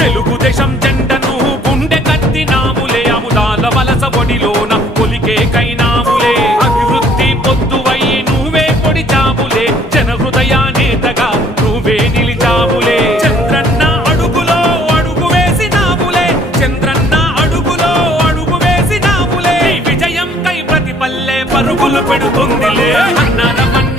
తెలుగుదేశం జెండను గుండె కత్తినాములే అముదాల వలస ఒడిలోన కొలికే కైనాములే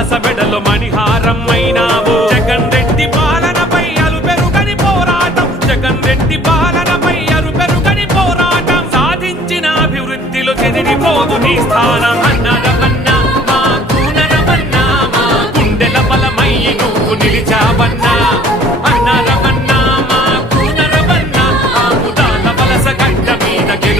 వలస మెడలు మణిహారం అయినావు జగన్ రెడ్డి పాలనపై అలుపెరుగని పోరాటం. జగన్ రెడ్డి పాలనపై అలుపెరుగని పోరాటం. సాధించిన అభివృద్ధిలో చెదిరిపోదు నీ స్థానం.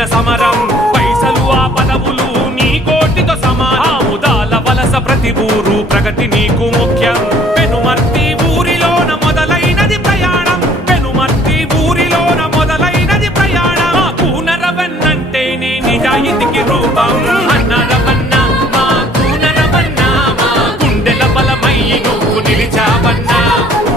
చేసిన సమరం. పైసలు ఆ పదవులు నీ కోటితో సమాముదాల వలస ప్రతి ఊరు ప్రగతి నీకు ముఖ్యం. పెనుమర్తి ఊరిలోన మొదలైనది ప్రయాణం. పెనుమర్తి ఊరిలోన మొదలైనది ప్రయాణం. మా నీ నిజాయితీకి రూపం. అన్నరవన్న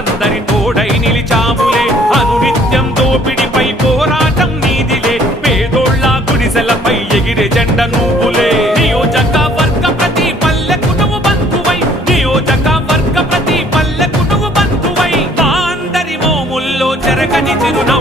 ముదాల తోడై నిలిచాములే. అనునిత్యం దోపిడిపై పోరాటం నీదిలే. పేదోళ్ళ గుడిసెలపై ఎగిరే జెండ నువ్వులే. నియోజక వర్గ ప్రతి పల్లెకు నువ్వు బంధువై. నియోజక వర్గ ప్రతి పల్లెకు నువ్వు బంధువై. మా అందరి మోముల్లో జరగని చిరునా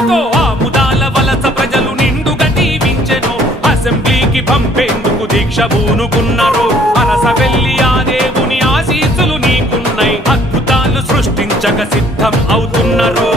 అగో ఆ ముదాల వలస ప్రజలు నిండుగా దీవించెను అసెంబ్లీకి పంపేందుకు దీక్ష పూనుకున్నారు అరస వెళ్ళి ఆ దేవుని ఆశీస్సులు నీకున్నాయి అద్భుతాలు సృష్టించక సిద్ధం అవుతున్నారు.